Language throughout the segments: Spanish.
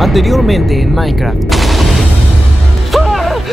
Anteriormente en Minecraft.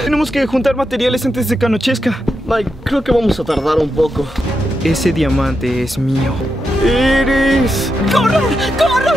Tenemos que juntar materiales antes de que anochezca. Mike, creo que vamos a tardar un poco. Ese diamante es mío. Eres. ¡Corre! ¡Corre!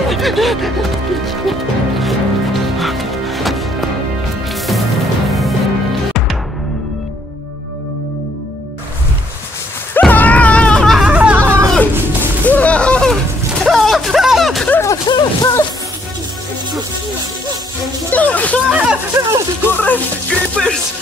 ¡Corre! ¡Creepers!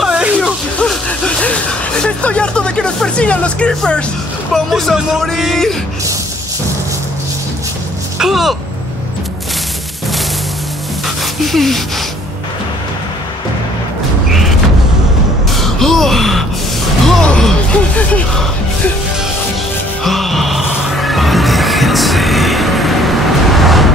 ¡Mario! ¡Estoy harto de que nos persigan los creepers! ¡Vamos a morir!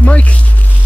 Mike,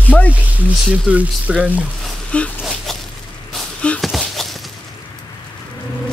Mike, Me siento extraño.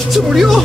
se murió.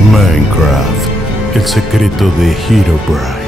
Minecraft, el secreto de Herobrine.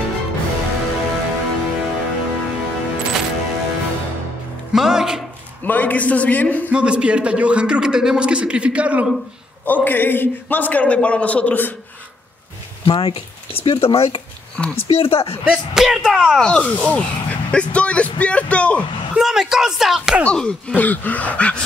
Mike, Mike, ¿estás bien? no despierta, Johan. Creo que tenemos que sacrificarlo. Ok, más carne para nosotros. Mike, despierta, Mike. Despierta. ¡Despierta! ¡Estoy despierto! ¡No me consta!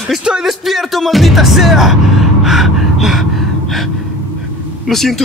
¡Estoy despierto, maldita sea! Lo siento.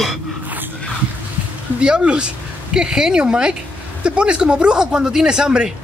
¡Diablos! ¡Qué genio, Mike! Te pones como brujo cuando tienes hambre.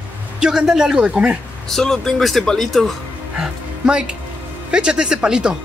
Johan, dale algo de comer. Solo tengo este palito. Mike, échate este palito.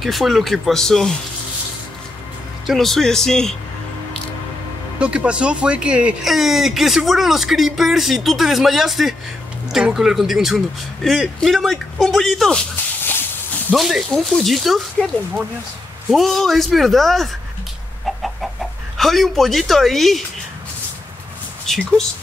¿Qué fue lo que pasó? Yo no soy así. Lo que pasó fue que... Eh, que se fueron los creepers y tú te desmayaste. Tengo que hablar contigo un segundo. Eh, mira, Mike, un pollito. ¿Dónde? ¿Un pollito? ¿Qué demonios? ¡Oh, es verdad! Hay un pollito ahí. Chicos,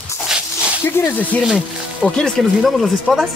¿Qué quieres decirme? ¿O quieres que nos midamos las espadas?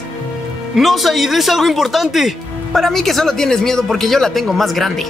no, Said, es algo importante. Para mí que solo tienes miedo porque yo la tengo más grande.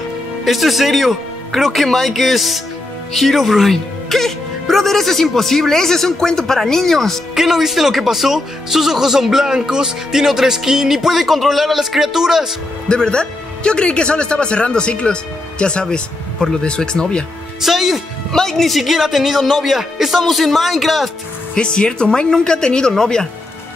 Esto es serio. Creo que Mike es Herobrine. ¿Qué? Brother, eso es imposible. Ese es un cuento para niños. ¿Qué no viste lo que pasó? Sus ojos son blancos, tiene otra skin y puede controlar a las criaturas. ¿De verdad? Yo creí que solo estaba cerrando ciclos. Ya sabes, por lo de su exnovia. Said, Mike ni siquiera ha tenido novia. Estamos en Minecraft. Es cierto, Mike nunca ha tenido novia.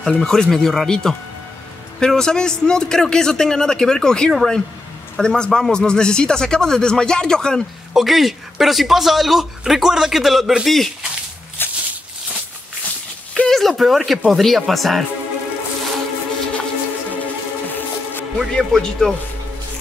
A lo mejor es medio rarito. Pero, ¿sabes? No creo que eso tenga nada que ver con Herobrine. Además, vamos, nos necesitas. Acabas de desmayar, Johan. Ok, pero si pasa algo, recuerda que te lo advertí. ¿Qué es lo peor que podría pasar? Muy bien, pollito.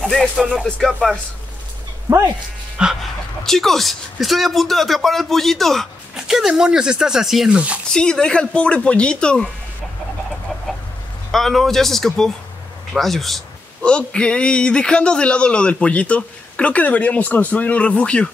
De esto no te escapas. Mike, Chicos, estoy a punto de atrapar al pollito. ¿qué demonios estás haciendo? Sí, deja al pobre pollito. Ah, no, ya se escapó. Rayos. Ok, dejando de lado lo del pollito, creo que deberíamos construir un refugio.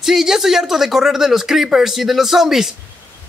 Sí, ya estoy harto de correr de los creepers y de los zombies.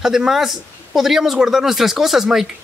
Además, podríamos guardar nuestras cosas, Mike.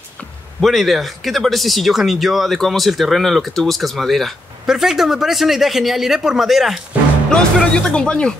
Buena idea. ¿Qué te parece si Johan y yo adecuamos el terreno en lo que tú buscas madera? Perfecto, me parece una idea genial. Iré por madera. No, espera, yo te acompaño.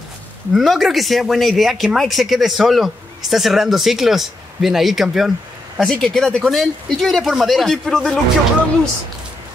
No creo que sea buena idea que Mike se quede solo. Está cerrando ciclos. Bien ahí, campeón. Así que quédate con él y yo iré por madera. Oye, pero de lo que hablamos.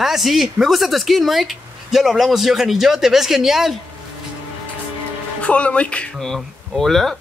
Ah, sí, me gusta tu skin, Mike. Ya lo hablamos Johan y yo, te ves genial. Hola, Mike. Ah, Hola.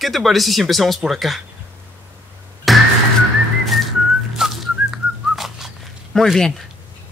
¿Qué te parece si empezamos por acá? Muy bien.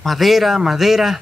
Madera, madera.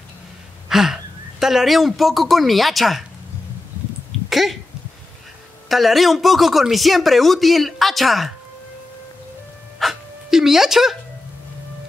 Ah, talaré un poco con mi hacha. ¿Qué? Talaré un poco con mi siempre útil hacha. ¿Y mi hacha?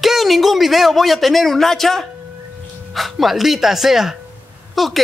¿Qué? ¿En ningún video voy a tener un hacha? Maldita sea. Ok,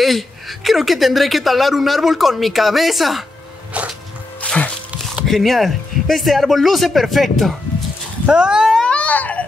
creo que tendré que talar un árbol con mi cabeza. Genial. Este árbol luce perfecto. ¡Ah!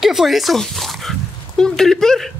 ¿Qué fue eso? ¿Un creeper?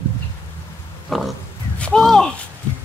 ¡Oh!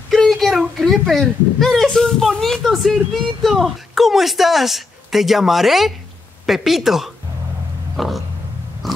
Creí que era un creeper. ¡Eres un bonito cerdito! ¿Cómo estás? Te llamaré Pepito.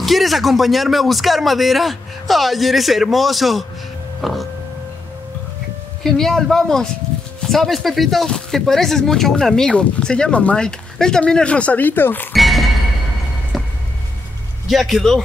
¿Quieres acompañarme a buscar madera? ¡Ay, eres hermoso! Genial, vamos. ¿Sabes, Pepito? Te pareces mucho a un amigo. Se llama Mike. Él también es rosadito. Ya quedó.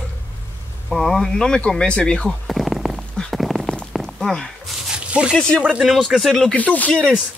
Ah, no me convence, viejo. Ah, ¿Por qué siempre tenemos que hacer lo que tú quieres?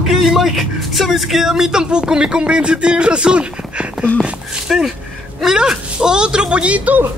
Ok, Mike. ¿Sabes qué? A mí tampoco me convence. Tienes razón. Ven, mira, otro pollito.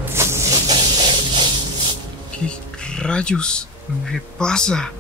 ¿Qué rayos me pasa?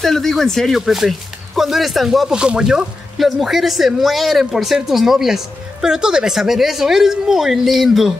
Te lo digo en serio, Pepe. Cuando eres tan guapo como yo, las mujeres se mueren por ser tus novias. Pero tú debes saber eso, eres muy lindo.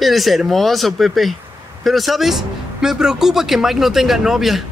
Eres hermoso, Pepe. Pero sabes, me preocupa que Mike no tenga novia.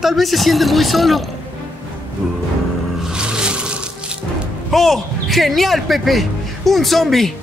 Tal vez se siente muy solo. ¡Oh! ¡Genial, Pepe! ¡Un zombie!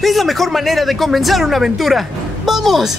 Es la mejor manera de comenzar una aventura. ¡Vamos!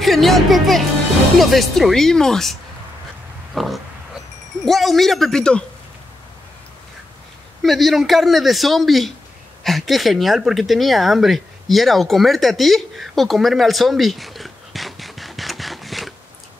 ¡Genial, Pepe! ¡Lo destruimos! ¡Guau! ¡Mira, Pepito! Me dieron carne de zombie. Ah, ¡Qué genial! Porque tenía hambre. Y era o comerte a ti o comerme al zombie.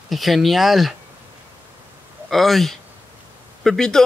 Genial. Ay. Pepito.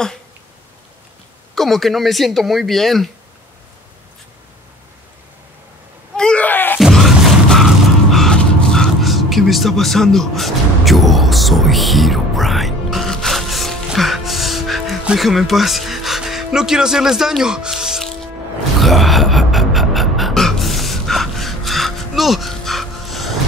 Como que no me siento muy bien. ¿Qué me está pasando? Yo soy Herobrine. Déjame en paz. No quiero hacerles daño. No,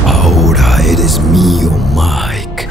Ahora eres mío, Mike.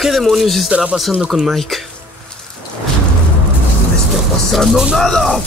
¿qué demonios estará pasando con Mike? No está pasando nada.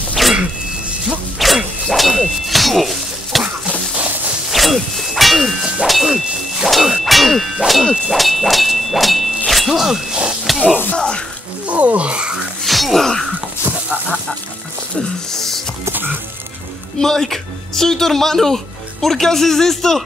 Mike, soy tu hermano. ¿Por qué haces esto?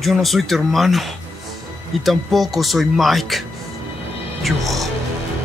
Yo no soy tu hermano. Y tampoco soy Mike. Yo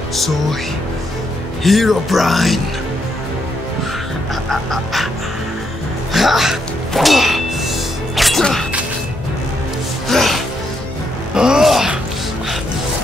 soy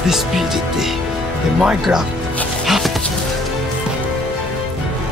Despídete de Minecraft.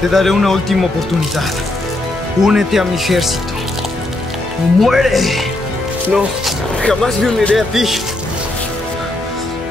Te daré una última oportunidad. Únete a mi ejército. ¡O muere! No, jamás me uniré a ti.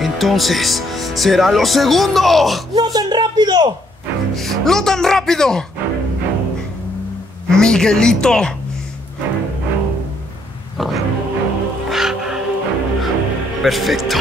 Entonces, será lo segundo. ¡No tan rápido! ¡No tan rápido! Miguelito. Perfecto.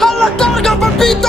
¡A la carga, Pepito!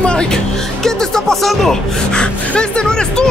Mike, ¿qué te está pasando? ¡Este no eres tú!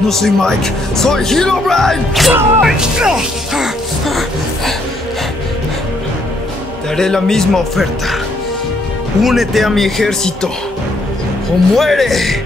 No soy Mike, soy Herobrine. Te haré la misma oferta. Únete a mi ejército. O muere.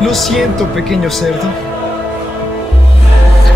Lo siento, pequeño cerdo.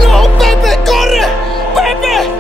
¡No, Pepe! ¡Corre! ¡Pepe!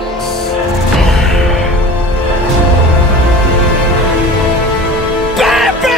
¡Pepe!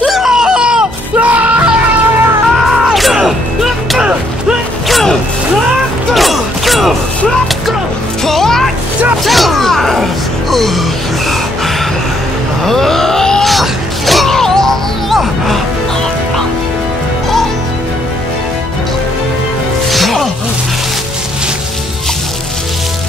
¡No!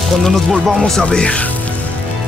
Cuando nos volvamos a ver,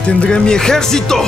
tendré mi ejército.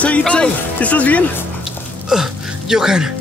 Said, Said, ¿estás bien? Johan,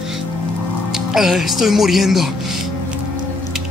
ah, estoy muriendo.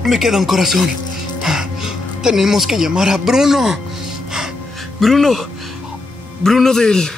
Me queda un corazón. Tenemos que llamar a Bruno. Bruno. Bruno del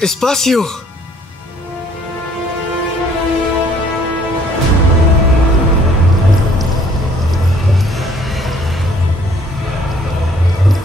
espacio.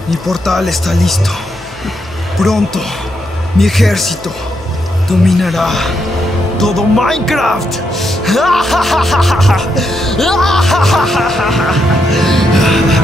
Mi portal está listo. Pronto, mi ejército dominará todo Minecraft.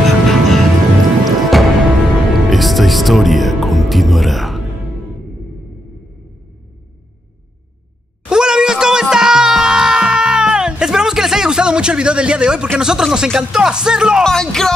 Esta historia continuará. Hola amigos, ¿cómo están? Esperamos que les haya gustado mucho el video del día de hoy porque a nosotros nos encantó hacerlo. Minecraft.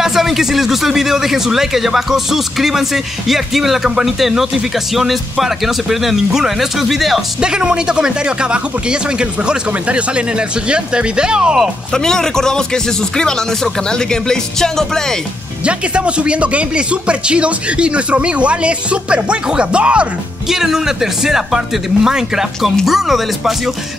Ya saben que si les gustó el video dejen su like allá abajo, suscríbanse y activen la campanita de notificaciones para que no se pierdan ninguno de nuestros videos. Dejen un bonito comentario acá abajo porque ya saben que los mejores comentarios salen en el siguiente video. También les recordamos que se suscriban a nuestro canal de gameplays Chango Play. Ya que estamos subiendo gameplays súper chidos y nuestro amigo Ale es súper buen jugador. ¿Quieren una tercera parte de Minecraft con Bruno del espacio?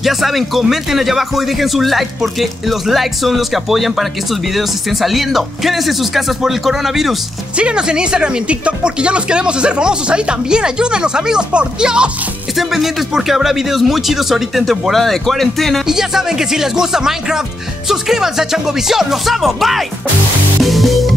Ya saben, comenten allá abajo y dejen su like porque los likes son los que apoyan para que estos videos estén saliendo. Quédense en sus casas por el coronavirus. Síguenos en Instagram y en TikTok porque ya los queremos hacer famosos ahí también. Ayúdenos amigos, por Dios. Estén pendientes porque habrá videos muy chidos ahorita en temporada de cuarentena. Y ya saben que si les gusta Minecraft, suscríbanse a Changovisión. ¡Los amo! ¡Bye!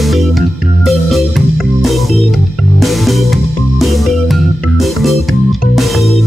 Thank you.